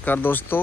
नमस्कार दोस्तों,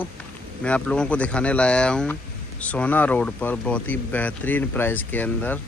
मैं आप लोगों को दिखाने लाया हूँ सोना रोड पर बहुत ही बेहतरीन प्राइस के अंदर।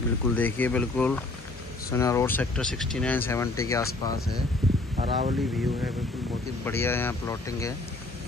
बिल्कुल देखिए, बिल्कुल सोना रोड सेक्टर 69 70 के आसपास है। अरावली व्यू है, बिल्कुल बहुत ही बढ़िया यहाँ प्लॉटिंग है।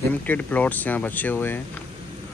लिमिटेड प्लॉट्स यहाँ बचे हुए हैं।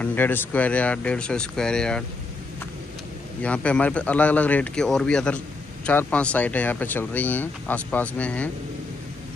हंड्रेड स्क्वायर यार्ड डेढ़ सौ स्क्वायर यार्ड यहाँ पे हमारे पास अलग अलग रेट के और भी अदर चार पाँच साइटें यहाँ पे चल रही हैं, आसपास में हैं।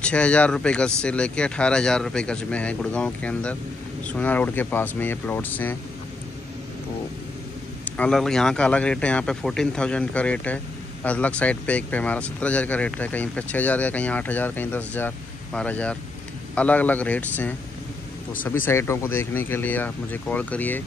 छः हज़ार रुपये गज से लेके अठारह हज़ार रुपये गज में है गुड़गांव के अंदर। सोना रोड के पास में ये प्लॉट्स हैं। तो अलग अलग यहाँ का अलग रेट है, यहाँ पे फोर्टीन थाउज़ेंड का रेट है। अलग साइड पे एक पे हमारा सत्रह हज़ार का रेट है, कहीं पे छः हज़ार का, कहीं आठ हज़ार, कहीं दस हज़ार, बारह हज़ार। अलग अलग रेट्स हैं। तो सभी साइटों को देखने के लिए आप मुझे कॉल करिए।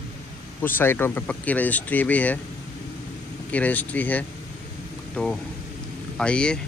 कुछ साइटों पे पक्की रजिस्ट्री भी है, पक्की रजिस्ट्री है। तो आइए,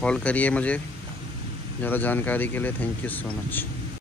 कॉल करिए मुझे। ज़्यादा जानकारी के लिए थैंक यू सो मच